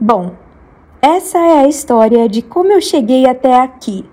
Bom, essa é a história de como eu cheguei até aqui.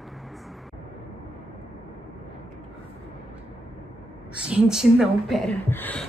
Gente, não, pera.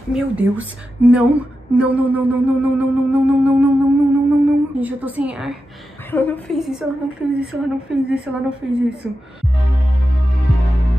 Meu Deus, não. Não, não, não, não, não, não, não, não, não, não, não, não, não, não, não, não. Gente, eu tô sem ar. Ela não fez isso, ela não fez isso, ela não fez isso, ela não fez isso.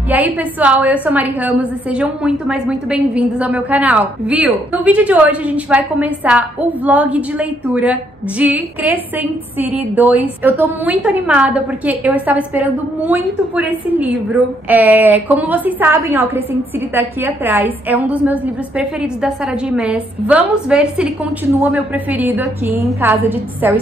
E aí pessoal, eu sou Mari Ramos e sejam muito, mas muito bem-vindos ao meu canal, viu? No vídeo de hoje a gente vai começar o vlog de leitura de Crescent City 2. Eu tô muito animada porque eu estava esperando muito por esse livro. É, como vocês sabem, ó, Crescent City tá aqui atrás, é um dos meus livros preferidos da Sarah J Maas. Vamos ver se ele continua meu preferido aqui em Casa de Céu e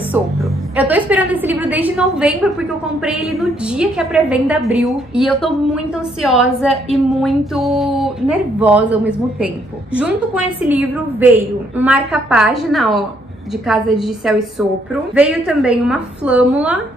Sopro. Eu tô esperando esse livro desde novembro porque eu comprei ele no dia que a pré-venda abriu e eu tô muito ansiosa ansiosa e muito nervosa ao mesmo tempo. Junto com esse livro veio um marca-página, ó, de Casa de Céu e Sopro. Veio também uma flâmula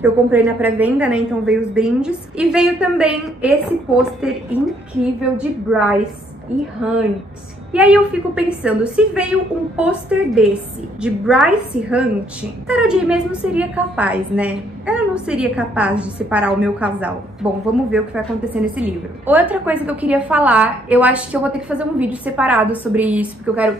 que eu comprei na pré-venda, né? Então veio os brindes. E veio também esse pôster incrível de Bryce e Hunt. E aí eu fico pensando, se veio um pôster desse de Bryce Hunt, Sarah J mesmo seria capaz, né? Ela não seria capaz de separar o meu casal. Bom, vamos ver o que vai acontecer nesse livro. Outra coisa que eu queria falar, eu acho que eu vou ter que fazer um vídeo separado sobre isso, porque eu quero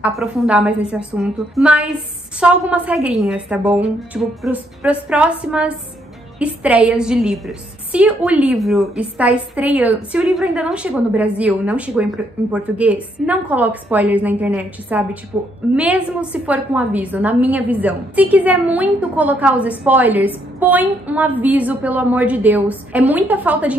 aprofundar mais nesse assunto. Mas só algumas regrinhas, tá bom? Tipo, pros, pras próximas estreias de livros. Se o livro está estreando, se o livro ainda não chegou no Brasil, não chegou em, em, português, não coloque spoilers na internet, sabe? Tipo, mesmo se for com aviso, na minha visão. Se quiser muito colocar os spoilers, põe um aviso, pelo amor de Deus. É muita falta de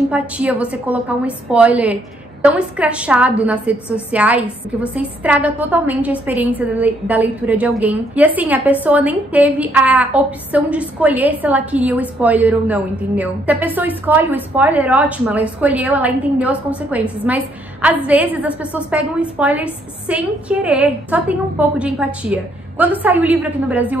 empatia você colocar um spoiler tão escrachado nas redes sociais que você estraga totalmente a experiência da leitura de alguém. E assim, a pessoa nem teve a opção de escolher se ela queria o spoiler ou não, entendeu? Se a pessoa escolhe o spoiler, ótimo, ela escolheu, ela entendeu as consequências, mas às vezes as pessoas pegam spoilers sem querer. Só tem um pouco de empatia. Quando sair o livro aqui no Brasil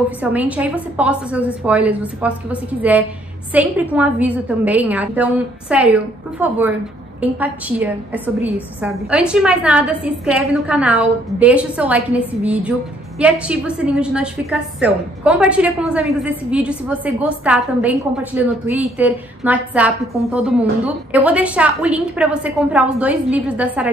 oficialmente, aí você posta seus spoilers, você posta o que você quiser, sempre com aviso também. Ah. Então, sério, por favor, empatia é sobre isso, sabe? Antes de mais nada, se inscreve no canal, deixa o seu like nesse vídeo e ativa o sininho de notificação. Compartilha com os amigos desse vídeo, se você gostar também compartilha no Twitter, no WhatsApp, com todo mundo. Eu vou deixar o link para você comprar os dois livros da Sarah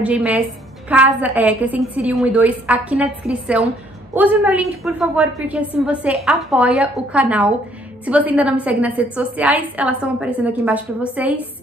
J Maas, Casa, é, Crescente Siri 1 e 2, aqui na descrição. Use o meu link, por favor, porque assim você apoia o canal. Se você ainda não me segue nas redes sociais, elas estão aparecendo aqui embaixo para vocês.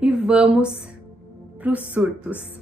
E vamos pros surtos.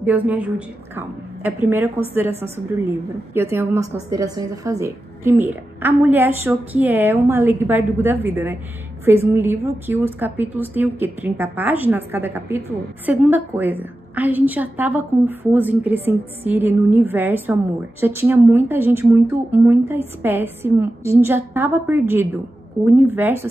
Deus me ajude. Calma. É a primeira consideração sobre o livro. E eu tenho algumas considerações a fazer. Primeira, a mulher achou que é uma Lady Bardugo da vida, né? Fez um livro que os capítulos têm o quê? 30 páginas cada capítulo? Segunda coisa, a gente já tava confuso em Crescent City, no universo amor. Já tinha muita gente, muito, muita espécie. A gente já tava perdido. O universo, a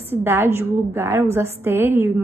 cidade, o lugar, os astérios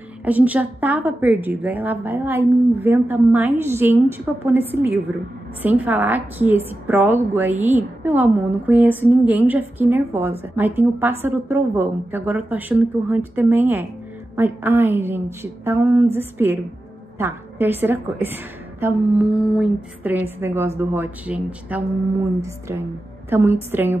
a gente já tava perdido. Aí ela vai lá e inventa mais gente pra pôr nesse livro. Sem falar que esse prólogo aí, meu amor, não conheço ninguém, já fiquei nervosa. Mas tem o Pássaro Trovão, que agora eu tô achando que o Hunt também é. Mas, ai, gente, tá um desespero. Tá, terceira coisa. Tá muito estranho esse negócio do Hot, gente. Tá muito estranho. Tá muito estranho,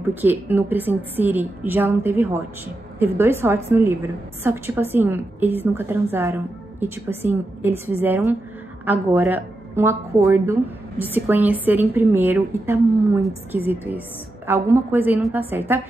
porque no Crescent City já não teve Hot. Teve dois hots no livro. Só que, tipo assim, eles nunca transaram. E, tipo assim, eles fizeram agora um acordo de se conhecerem primeiro. E tá muito esquisito isso. Alguma coisa aí não tá certa.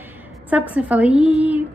Sabe o que você fala? Ih,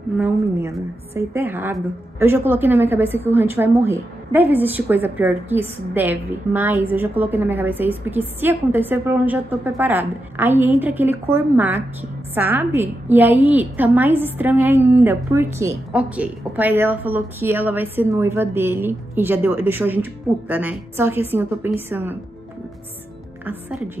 não, menina, isso aí tá errado. Eu já coloquei na minha cabeça que o Hunt vai morrer. Deve existir coisa pior do que isso? Deve. Mas eu já coloquei na minha cabeça isso porque se acontecer, pelo menos já tô preparada. Aí entra aquele Cormac, sabe? E aí tá mais estranho ainda. Por quê? Ok, o pai dela falou que ela vai ser noiva dele e já deu, deixou a gente puta, né? Só que assim, eu tô pensando, putz, a Sarah de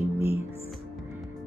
Inês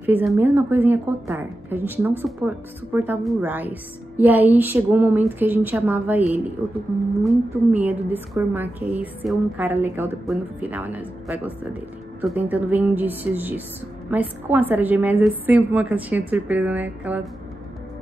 fez a mesma coisa em Acotar, que a gente não suportava o Rice. E aí chegou um momento que a gente amava ele. Eu tô com muito medo desse Cormac aí ser um cara legal depois no final, nós vai gostar dele. Tô tentando ver indícios disso. Mas com a Sarah J. Maas é sempre uma caixinha de surpresa, né? Aquela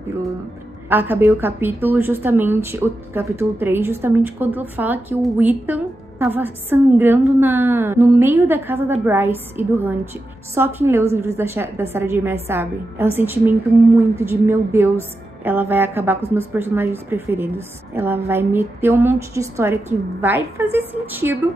pilantra. Acabei o capítulo justamente, o capítulo 3, justamente quando fala que o Ethan tava sangrando na, no meio da casa da Bryce e do Hunt. Só quem lê os livros da, da Sarah J. Maas sabe. É um sentimento muito de, meu Deus, ela vai acabar com os meus personagens preferidos. Ela vai meter um monte de história que vai fazer sentido,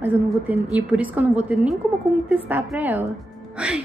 mas eu não vou ter... E por isso que eu não vou ter nem como contestar pra ela. Ai.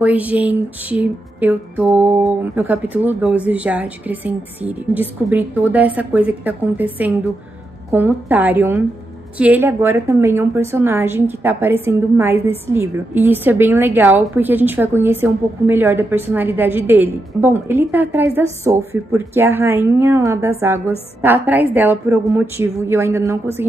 Oi, gente. Eu tô no capítulo 12 já de Crescent City. Descobri toda essa coisa que tá acontecendo com o Tarion, que ele agora também é um personagem que tá aparecendo mais nesse livro. E isso é bem legal, porque a gente vai conhecer um pouco melhor da personalidade dele. Bom, ele tá atrás da Sophie, porque a rainha lá das águas tá atrás dela por algum motivo, e eu ainda não consegui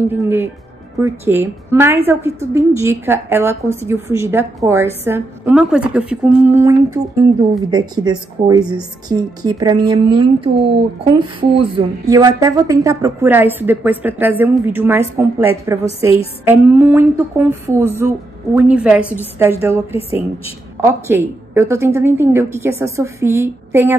entender por quê. Mas ao que tudo indica, ela conseguiu fugir da Corsa. Uma coisa que eu fico muito em dúvida aqui das coisas, que, que para mim é muito confuso, e eu até vou tentar procurar isso depois para trazer um vídeo mais completo para vocês. É muito confuso o universo de Cidade da Lua Crescente. Ok, eu tô tentando entender o que, que essa Sophie tem a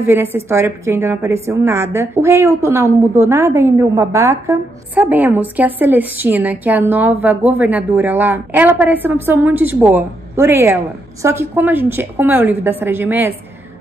ver nessa história, porque ainda não apareceu nada. O rei outonal não mudou nada, ainda é um babaca. Sabemos que a Celestina, que é a nova governadora lá, ela parece uma pessoa muito de boa. Adorei ela. Só que como a gente, como é o livro da Sarah G.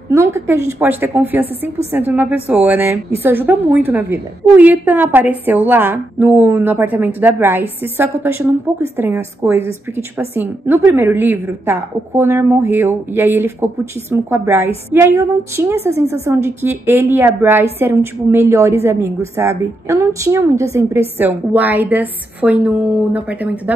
Nunca que a gente pode ter confiança 100% numa pessoa, né? Isso ajuda muito na vida. O Ethan apareceu lá no, no apartamento da Bryce, só que eu tô achando um pouco estranho as coisas, porque, tipo assim, no primeiro livro, tá, o Connor morreu e aí ele ficou putíssimo com a Bryce. E aí eu não tinha essa sensação de que ele e a Bryce eram, tipo, melhores amigos, sabe? Eu não tinha muito essa impressão. O Aidas foi no, no apartamento da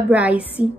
Bryce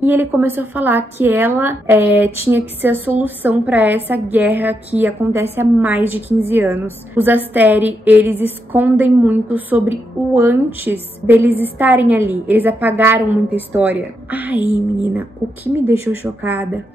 e ele começou a falar que ela é, tinha que ser a solução para essa guerra que acontece há mais de 15 anos. Os Asteri, eles escondem muito sobre o antes deles estarem ali. Eles apagaram muita história. Aí, menina, o que me deixou chocada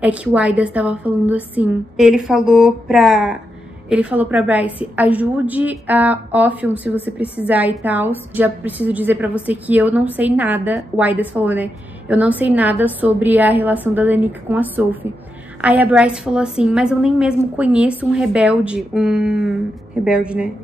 é que o Aida estava falando assim. Ele falou pra ele falou pra Bryce, ajude a Ophion se você precisar e tal. Já preciso dizer pra você que eu não sei nada. O Aidas falou, né? Eu não sei nada sobre a relação da Danica com a Sophie. Aí a Bryce falou assim, mas eu nem mesmo conheço um rebelde, um... rebelde, né?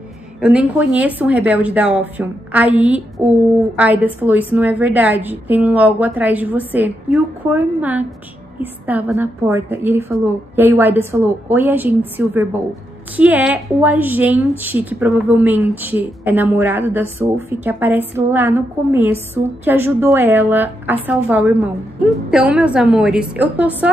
Eu nem conheço um rebelde da Ophion. Aí o Aidas falou, isso não é verdade. Tem um logo atrás de você. E o Cormac estava na porta. E ele falou... E aí o Aidas falou, oi agente Silverbolt que é o agente que provavelmente é namorado da Sophie, que aparece lá no começo, que ajudou ela a salvar o irmão. Então, meus amores, eu tô só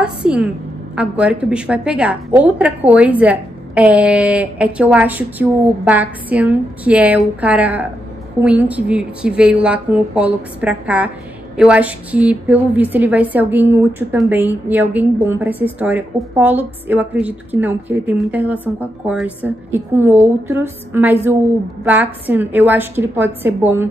assim, agora que o bicho vai pegar. Outra coisa é, é que eu acho que o Baxian, que é o cara ruim que, que veio lá com o Pollux pra cá, eu acho que, pelo visto, ele vai ser alguém útil também e alguém bom para essa história. O Pollux, eu acredito que não, porque ele tem muita relação com a Corsa e com outros, mas o Baxian, eu acho que ele pode ser bom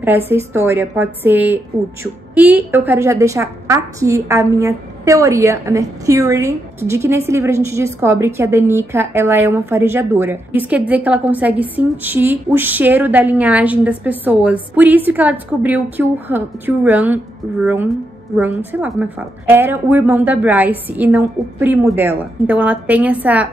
para essa história, pode ser útil. E eu quero já deixar aqui a minha teoria, a minha theory, de que nesse livro a gente descobre que a Danica, ela é uma farejadora. Isso quer dizer que ela consegue sentir o cheiro da linhagem das pessoas. Por isso que ela descobriu que o, que o Run, Run, Ron, sei lá como é que fala, era o irmão da Bryce e não o primo dela. Então ela tem essa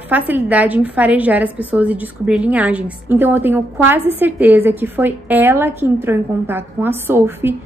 facilidade em farejar as pessoas e descobrir linhagens. Então eu tenho quase certeza que foi ela que entrou em contato com a Sophie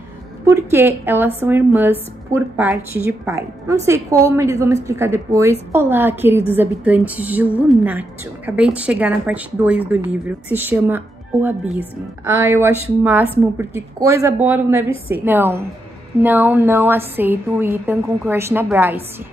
porque elas são irmãs por parte de pai. Não sei como, eles vão me explicar depois. Olá, queridos habitantes de Lunato. Acabei de chegar na parte 2 do livro, que se chama O Abismo. Ah, eu acho o máximo, porque coisa boa não deve ser. Não, não, não aceito o Ethan com crush na Bryce.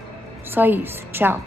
Só isso, tchau.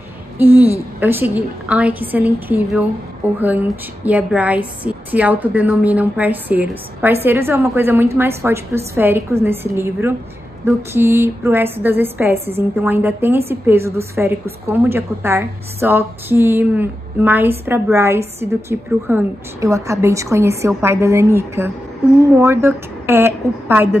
E eu cheguei... Ai, que cena incrível. O Hunt e a Bryce se autodenominam parceiros. Parceiros é uma coisa muito mais forte para os féricos nesse livro do que pro resto das espécies. Então ainda tem esse peso dos féricos como de Akotar, só que mais pra Bryce do que pro Hunt. Eu acabei de conhecer o pai da Danica. O Mordok é o pai da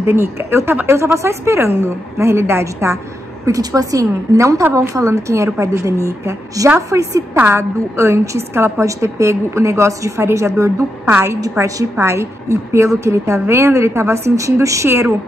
Danica. Eu tava, eu tava só esperando, na realidade, tá? Porque, tipo assim, não estavam falando quem era o pai da Danica. Já foi citado antes que ela pode ter pego o negócio de farejador do pai, de parte de pai. E pelo que ele tá vendo, ele tava sentindo o cheiro.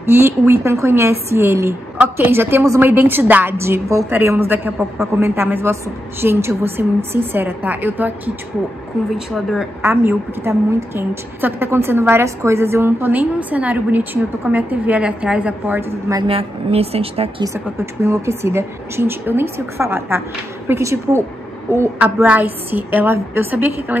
E o Ethan conhece ele. Ok, já temos uma identidade. Voltaremos daqui a pouco pra comentar mais o assunto. Gente, eu vou ser muito sincera, tá? Eu tô aqui, tipo, com o ventilador a mil, porque tá muito quente. Só que tá acontecendo várias coisas. Eu não tô nem num cenário bonitinho. Eu tô com a minha TV ali atrás, a porta e tudo mais. Minha, minha estante tá aqui, só que eu tô, tipo, enlouquecida. Gente, eu nem sei o que falar, tá? Porque, tipo, o, a Bryce, ela, eu sabia que aquela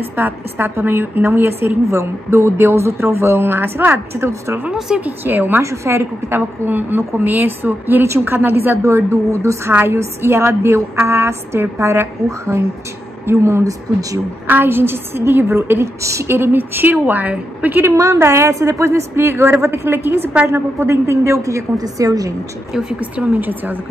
estátua não ia, ser em vão. Do deus do trovão lá, sei lá, deus do trovão, não sei o que que é. O macho férico que tava com, no começo. E ele tinha um canalizador do, dos raios. E ela deu a Aster para o Hunt e o mundo explodiu. Ai, gente, esse livro, ele, ele me tira o ar. Porque ele manda essa e depois não explica. Agora eu vou ter que ler 15 páginas pra poder entender o que, que aconteceu, gente. Eu fico extremamente ansiosa com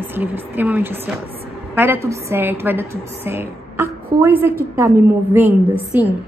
esse livro, extremamente ansiosa. Vai dar tudo certo, vai dar tudo certo. A coisa que tá me movendo, assim,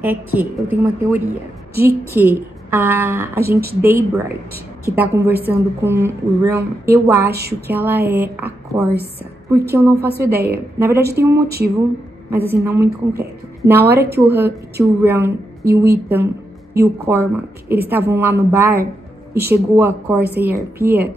é que eu tenho uma teoria de que a agente Daybright, que tá conversando com o Ron, eu acho que ela é a Corsa. Porque eu não faço ideia. Na verdade, tem um motivo, mas assim, não muito concreto. Na hora que o, que o Ron e o Ethan e o Cormac, eles estavam lá no bar e chegou a Corsa e a Arpia,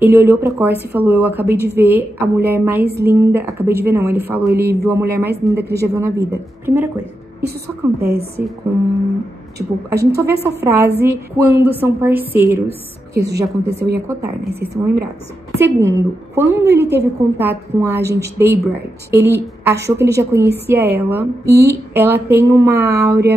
ele olhou pra Corsa e falou, eu acabei de ver a mulher mais linda... Acabei de ver, não. Ele falou, ele viu a mulher mais linda que ele já viu na vida. Primeira coisa, isso só acontece com... Tipo, a gente só vê essa frase quando são parceiros. Porque isso já aconteceu em Acotar, né? Vocês estão lembrados. Segundo, quando ele teve contato com a agente Daybright, ele achou que ele já conhecia ela. E ela tem uma áurea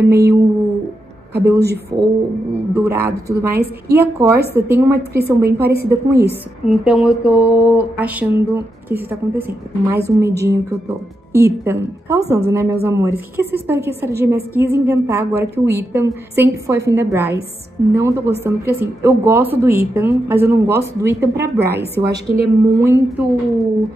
meio cabelos de fogo, dourado e tudo mais. E a Corsa tem uma descrição bem parecida com isso. Então eu tô achando que isso tá acontecendo. Mais um medinho que eu tô. Ethan. Causando, né, meus amores? O que, que você espera que a Sarah J. Maas quis inventar agora que o Ethan sempre foi fim da Bryce? Não tô gostando, porque assim, eu gosto do Ethan, mas eu não gosto do Ethan pra Bryce. Eu acho que ele é muito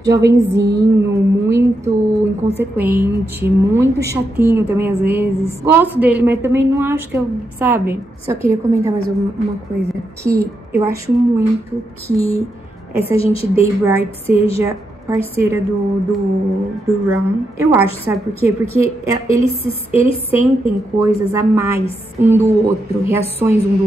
jovenzinho, muito inconsequente, muito chatinho também às vezes. Gosto dele, mas também não acho que eu, sabe? Só queria comentar mais uma coisa. Que eu acho muito que essa gente Daybright seja parceira do, do, do Ron. Eu acho, sabe por quê? Porque é, eles, eles sentem coisas a mais um do outro, reações um do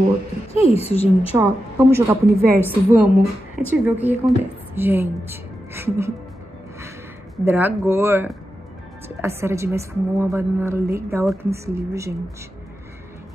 outro. Que é isso, gente, ó. Vamos jogar pro universo? Vamos? A gente vê o que, que acontece. Gente. Dragoa. A Sarah Dimas fumou uma banana legal aqui nesse livro, gente.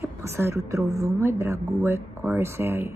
É passar o trovão, é dragoa, é corsa, é...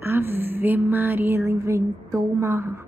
Ave Maria, ela inventou uma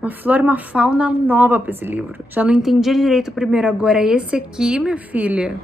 uma flora, uma fauna nova pra esse livro. Já não entendi direito o primeiro, agora esse aqui, minha filha.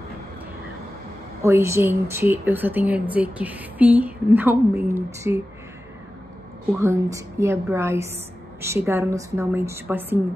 Oi, gente, eu só tenho a dizer que finalmente o Hunt e a Bryce chegaram nos finalmente, tipo assim...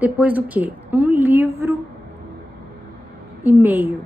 Depois do quê? Um livro e meio.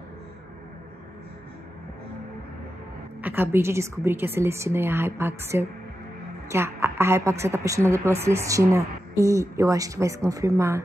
Acabei de descobrir que a Celestina e a Hypaxia que a, a Hypaxia tá apaixonada pela Celestina. E eu acho que vai se confirmar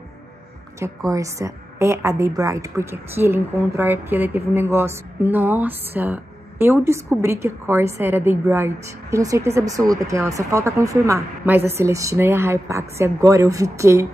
que a Corsa é a Daybright, porque aqui ele encontrou a Arpia e teve um negócio. Nossa, eu descobri que a Corsa era a Daybright. Tenho certeza absoluta que ela, só falta confirmar. Mas a Celestina e a Hypaxia, agora eu fiquei...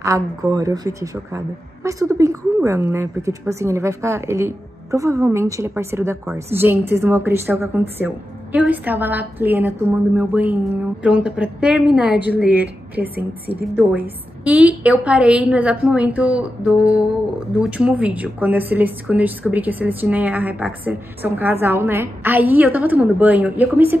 Agora eu fiquei chocada. Mas tudo bem com o Run, né? Porque, tipo assim, ele vai ficar... Ele... Provavelmente ele é parceiro da Corsa. Gente, vocês não vão acreditar o que aconteceu. Eu estava lá plena, tomando meu banho, pronta para terminar de ler Crescent City 2. E eu parei no exato momento do, do último vídeo, quando eu, quando eu descobri que a Celestina e a Hypaxia são um casal, né? Aí eu tava tomando banho e eu comecei a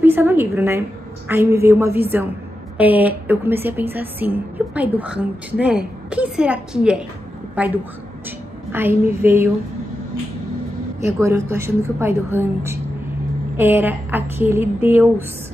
pensar no livro, né? Aí me veio uma visão. É, eu comecei a pensar assim, e o pai do Hunt, né? Quem será que é o pai do Hunt? Aí me veio... E agora eu tô achando que o pai do Hunt era aquele deus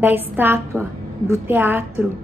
da estátua, do teatro,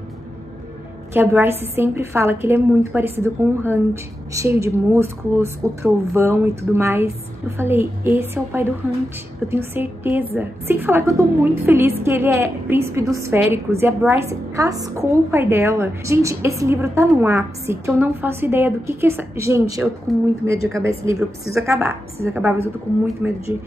que a Bryce sempre fala que ele é muito parecido com o Hunt, cheio de músculos, o trovão e tudo mais. Eu falei, esse é o pai do Hunt, eu tenho certeza. Sem falar que eu tô muito feliz que ele é príncipe dos féricos e a Bryce cascou o pai dela. Gente, esse livro tá num ápice que eu não faço ideia do que que é essa... Gente, eu tô com muito medo de acabar esse livro, eu preciso acabar, preciso acabar, mas eu tô com muito medo de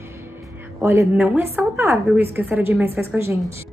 Olha, não é saudável isso que a Sarah J. Maas faz com a gente.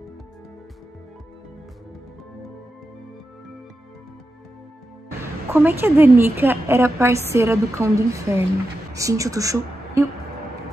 Como é que a Danica era parceira do Cão do Inferno? Gente, eu tô show... Eu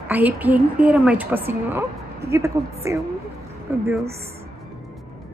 arrepiei inteira, mas tipo assim, ó... O que, que tá acontecendo? Meu Deus.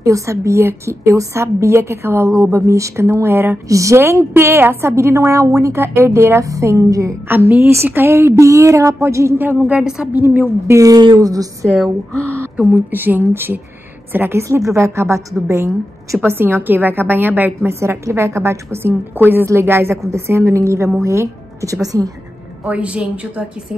Eu sabia que eu sabia que aquela loba mística não era. Gente, a Sabine não é a única herdeira Fender. A mística é herdeira, ela pode entrar no lugar da Sabine. Meu Deus do céu. Tô muito, gente, será que esse livro vai acabar tudo bem? Tipo assim, OK, vai acabar em aberto, mas será que ele vai acabar tipo assim, coisas legais acontecendo, ninguém vai morrer? Que tipo assim, Oi, gente, eu tô aqui sem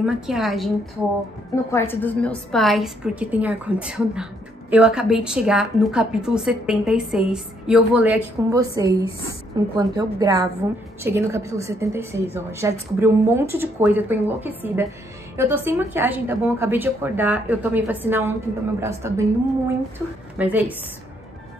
maquiagem, tô no quarto dos meus pais porque tem ar-condicionado. Eu acabei de chegar no capítulo 76 e eu vou ler aqui com vocês enquanto eu gravo. Cheguei no capítulo 76, ó, já descobri um monte de coisa, tô enlouquecida. Eu tô sem maquiagem, tá bom? Eu acabei de acordar, eu tomei vacina ontem, então meu braço tá doendo muito. Mas é isso,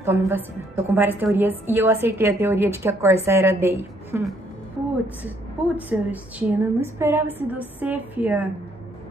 tomem vacina. Tô com várias teorias e eu acertei a teoria de que a Corsa era Day. Hum. Putz, putz, Celestina, não esperava se você, fia.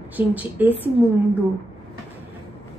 Gente, esse mundo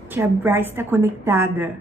que a Bryce tá conectada.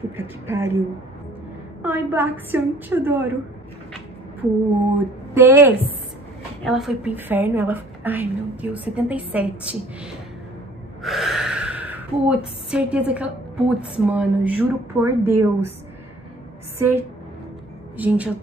Puta que pariu. Ai, Baxion, te adoro. Putz! Ela foi pro inferno, ela... Ai, meu Deus, 77. Putz, certeza que ela... Putz, mano, juro por Deus. Cer... Gente, eu,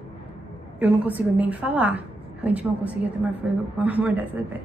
eu não consigo nem falar. Antes não conseguia tomar fogo com amor dessa pele.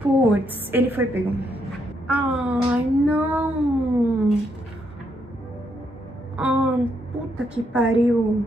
Putz, ele foi pego. Ai, não. Ai, puta que pariu.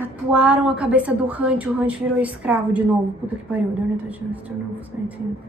Tatuaram a cabeça do Hunt, o Hunt virou escravo de novo. Puta que pariu.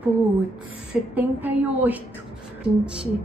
Putz, 78. Gente,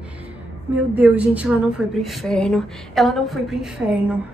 meu Deus, gente, ela não foi pro inferno. Ela não foi pro inferno.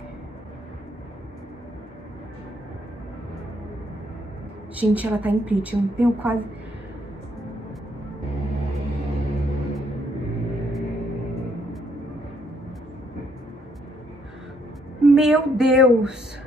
Gente, ela tá em pitch. Eu tenho quase... Meu Deus!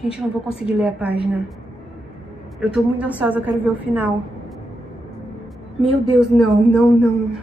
Gente, eu não vou conseguir ler a página. Eu tô muito ansiosa, eu quero ver o final. Meu Deus, não, não, não.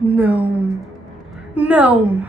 Não. Não.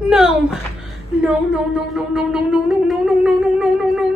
Não. Não, não, não, não, não, não, não, não, não, não, não, não, não, não,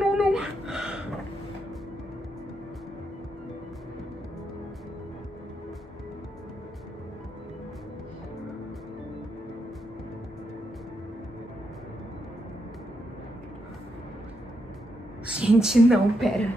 Gente, não, pera.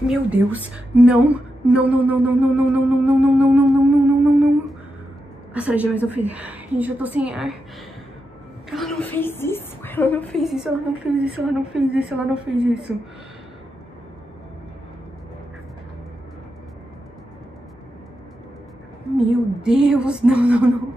Meu Deus, não, não, não, não, não, não, não, não, não, não, não, não, não, não, não, não, não, não. A Sarah jamais eu fiz. Gente, eu tô sem ar. Ela não fez isso, ela não fez isso, ela não fez isso, ela não fez isso, ela não fez isso. Meu Deus, não, não, não.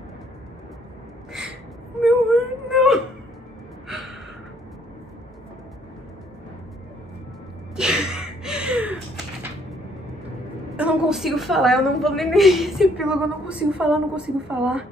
Consigo falar, eu não vou nem nesse epílogo, eu não consigo falar, não consigo falar.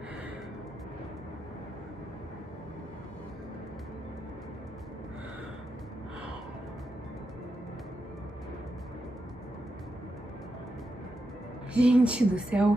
Gente do céu,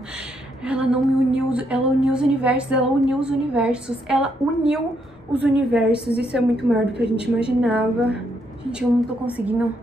ela não me uniu, ela uniu os universos, ela uniu os universos, ela uniu os universos, isso é muito maior do que a gente imaginava. Gente, eu não tô conseguindo,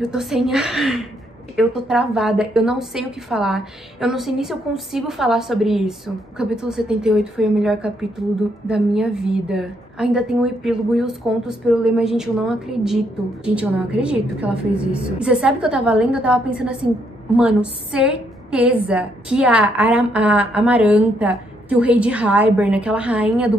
eu tô sem ar. Eu tô travada, eu não sei o que falar. Eu não sei nem se eu consigo falar sobre isso. O capítulo 78 foi o melhor capítulo do, da minha vida. Ainda tem o epílogo e os contos pra eu ler, mas, gente, eu não acredito. Gente, eu não acredito que ela fez isso. E você sabe que eu tava lendo, eu tava pensando assim, mano, certeza que a, a, a Amaranta, que o rei de Hybern, aquela rainha do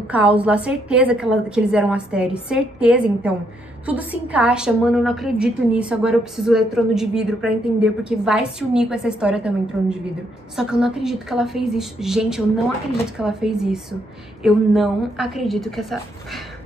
caos lá, certeza que, ela, que eles eram Asteres. Certeza, então. Tudo se encaixa, mano, eu não acredito nisso. Agora eu preciso ler Trono de Vidro pra entender, porque vai se unir com essa história também, Trono de Vidro. Só que eu não acredito que ela fez isso. Gente, eu não acredito que ela fez isso. Eu não acredito que essa...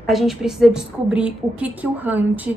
A gente precisa descobrir o que que o Hunt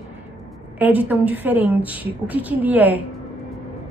é de tão diferente. O que que ele é.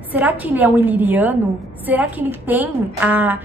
Será que ele é um iliriano? Será que ele tem a...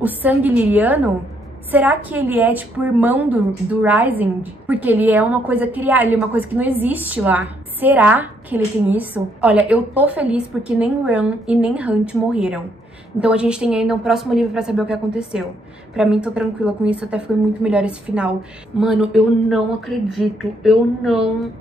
o sangue iliriano? Será que ele é, tipo, irmão do, do Rising? Porque ele é uma coisa criada, ele é uma coisa que não existe lá. Será que ele tem isso? Olha, eu tô feliz porque nem Run e nem Hunt morreram. Então a gente tem ainda um próximo livro pra saber o que aconteceu. Pra mim, tô tranquila com isso, até foi muito melhor esse final. Mano, eu não acredito, eu não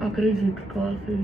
acredito que ela fez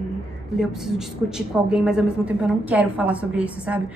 Eu preciso discutir com alguém, mas ao mesmo tempo eu não quero falar sobre isso, sabe?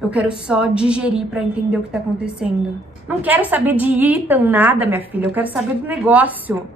Eu quero só digerir pra entender o que tá acontecendo. Não quero saber de Ethan nada, minha filha. Eu quero saber do negócio.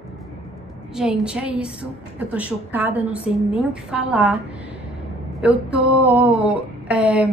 Gente, é isso. Eu tô chocada, não sei nem o que falar. Eu tô... É...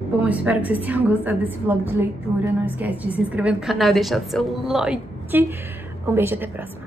Bom, espero que vocês tenham gostado desse vlog de leitura. Não esquece de se inscrever no canal e deixar o seu like. Um beijo até a próxima.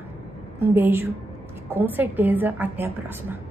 Um beijo e com certeza até a próxima.